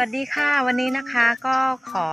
วัสดีค่ะวันนี้นะคะก็ขอ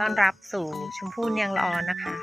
ต้อนรับสู่ชมพู่เนียงละออนนะคะ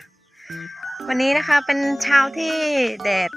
วันนี้นะคะเป็นเช้าที่แดด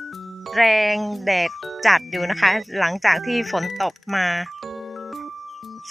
แรงแดดจัดอยู่นะคะ หลังจากที่ฝนตกมา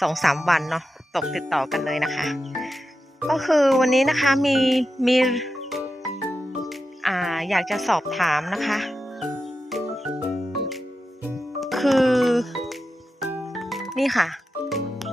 สองสามวันเนาะตกติดต่อกันเลยนะคะ ก็คือวันนี้นะคะมีมีอ่าอยากจะสอบถามนะคะ คือ นี่ค่ะ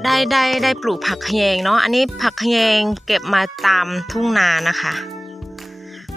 ได้ได้ได้ปลูกผักแยงเนาะอันนี้ผักแยงเก็บมาตามทุ่งนานะคะ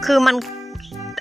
คือมัน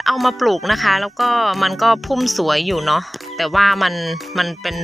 เอามาปลูกนะคะ แล้วก็มันก็พุ่มสวยอยู่เนาะแต่ว่ามันมันเป็น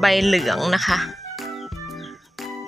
ใบเหลืองนะคะ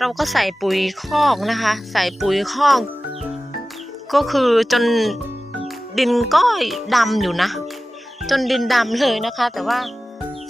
เราก็ใส่ปุ๋ยคอกนะคะ ใส่ปุ๋ยคอก ก็คือจนดินก็ดำอยู่นะ จนดินดำเลยนะคะ แต่ว่า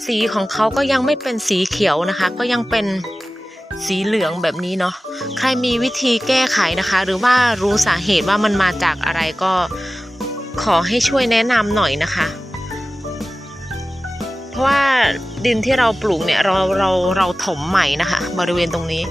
สีของเขาก็ยังไม่เป็นสีเขียวนะคะ ก็ยังเป็น สีเหลืองแบบนี้เนาะใครมีวิธีแก้ไขนะคะ หรือว่ารู้สาเหตุว่ามันมาจากอะไรก็ขอให้ช่วยแนะนำหน่อยนะคะ เพราะว่าดินที่เราปลูกเนี่ยเราเราเราถมใหม่นะคะ บริเวณตรงนี้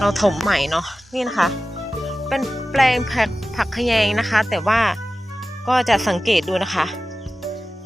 เราถมใหม่เนาะนี่นะคะ เป็นแปลงผักผักขะแยงนะคะ แต่ว่าก็จะสังเกตดูนะคะ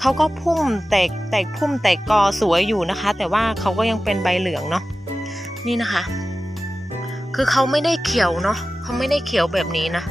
เขาก็พุ่มแตกแตกพุ่มแตกกอสวยอยู่นะคะ แต่ว่าเขาก็ยังเป็นใบเหลืองเนาะ นี่นะคะ คือเขาไม่ได้เขียวเนาะเขาไม่ได้เขียวแบบนี้นะ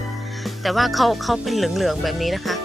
แต่ว่าเขาเขาเป็นเหลืองๆแบบนี้นะคะ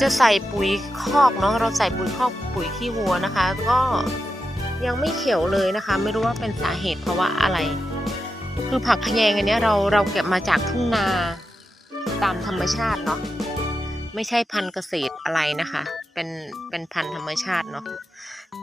จะใส่ปุ๋ยคอกเนาะเราใส่ปุ๋ยคอกปุ๋ยขี้วัวนะคะ ก็ยังไม่เขียวเลยนะคะ ไม่รู้ว่าเป็นสาเหตุเพราะว่าอะไร คือผักขะแยงอันเนี้ยเราเราเก็บมาจากทุ่งนาตามธรรมชาติเนาะไม่ใช่พันธุ์เกษตรอะไรนะคะ เป็นเป็นพันธุ์ธรรมชาติเนาะ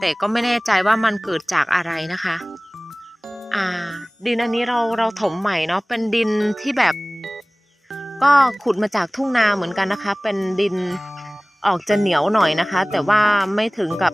แต่ก็ไม่แน่ใจว่ามันเกิดจากอะไรนะคะ อ่า ดินอันนี้เราเราถมใหม่เนาะเป็นดินที่แบบ ก็ขุดมาจากทุ่งนาเหมือนกันนะคะ เป็นดินออกจะเหนียวหน่อยนะคะ แต่ว่าไม่ถึงกับ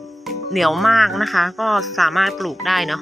เหนียวมากนะคะ ก็สามารถปลูกได้เนาะ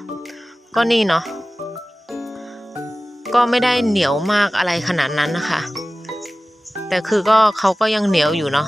ก็นี่เนาะก็ไม่ได้เหนียวมากอะไรขนาดนั้นนะคะ แต่คือก็เขาก็ยังเหนียวอยู่เนาะ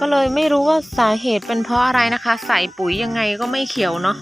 ก็เลยไม่รู้ว่าสาเหตุเป็นเพราะอะไรนะคะ ใส่ปุ๋ยยังไงก็ไม่เขียวเนาะ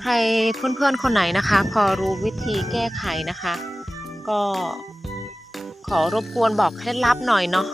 ใครเพื่อนๆคนไหนนะคะ พอรู้วิธีแก้ไขนะคะ ก็ขอรบกวนบอกเคล็ดลับหน่อยเนาะ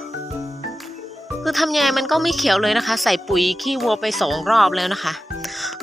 คือทำยังไงมันก็ไม่เขียวเลยนะคะ ใส่ปุ๋ยขี้วัวไปสองรอบแล้วนะคะ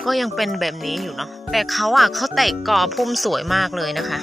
ก็ยังเป็นแบบนี้อยู่เนาะแต่เขาอะเขาแตกกอพุ่มสวยมากเลยนะคะ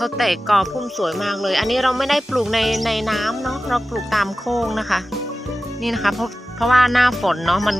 เขาแตกกอพุ่มสวยมากเลย อันนี้เราไม่ได้ปลูกในในน้ำเนาะเราปลูกตามโค้งนะคะ นี่นะคะ เพราะเพราะว่าหน้าฝนเนาะมัน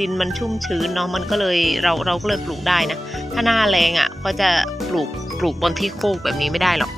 ดินมันชุ่มชื้นเนาะมันก็เลยเราเราก็เลยปลูกได้นะถ้าหน้าแรงอะก็จะปลูกปลูกบนที่โค้งแบบนี้ไม่ได้หรอก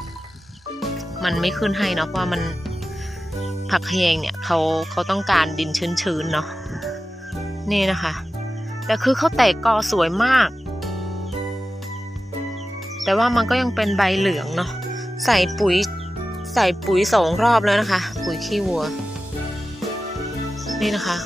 มันไม่ขึ้นให้เนาะเพราะว่ามันผักแยงเนี่ยเขาเขาต้องการดินชื้นๆเนาะนี่นะคะ แต่คือเขาแตกกอสวยมาก แต่ว่ามันก็ยังเป็นใบเหลืองเนาะใส่ปุ๋ยใส่ปุ๋ยสองรอบแล้วนะคะ ปุ๋ยขี้วัว นี่นะคะ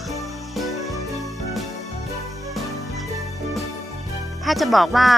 ถ้าจะบอกว่า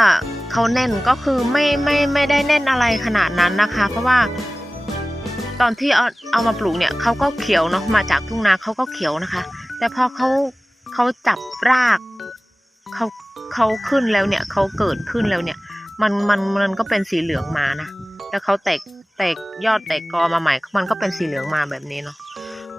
เขาแน่นก็คือไม่ไม่ไม่ได้แน่นอะไรขนาดนั้นนะคะ เพราะว่าตอนที่เอาเอามาปลูกเนี่ยเขาก็เขียวเนาะมาจากทุ่งนาเขาก็เขียวนะคะ แต่พอเขาเขาจับรากเขาเขาขึ้นแล้วเนี่ยเขาเกิดขึ้นแล้วเนี่ย มันมันมันก็เป็นสีเหลืองมานะ แล้วเขาแตกแตกยอดแตกกอมาใหม่ มันก็เป็นสีเหลืองมาแบบนี้เนาะ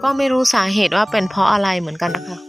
ก็ไม่รู้สาเหตุว่าเป็นเพราะอะไรเหมือนกันนะคะ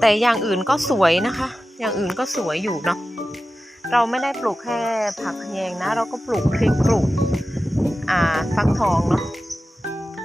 แต่อย่างอื่นก็สวยนะคะ อย่างอื่นก็สวยอยู่เนาะ เราไม่ได้ปลูกแค่ผักแยงนะ เราก็ปลูกพริกปลูกอ่าฟักทองเนาะ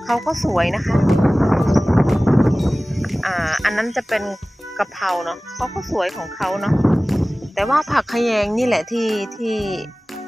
เขาก็สวยนะคะ อ่า อันนั้นจะเป็นกะเพราเนาะเขาก็สวยของเขาเนาะ แต่ว่าผักขยงนี่แหละที่ที่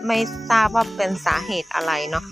ไม่ทราบว่าเป็นสาเหตุอะไรเนาะ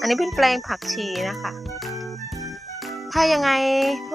อันนี้เป็นแปลงผักชีนะคะ ถ้ายังไง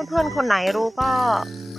เพื่อนๆคนไหนรู้ก็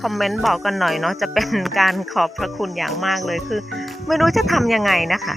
คอมเมนต์บอกกันหน่อยเนาะจะเป็นการขอบพระคุณอย่างมากเลยคือ ไม่รู้จะทำยังไงนะคะ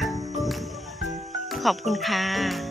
ขอบคุณค่ะ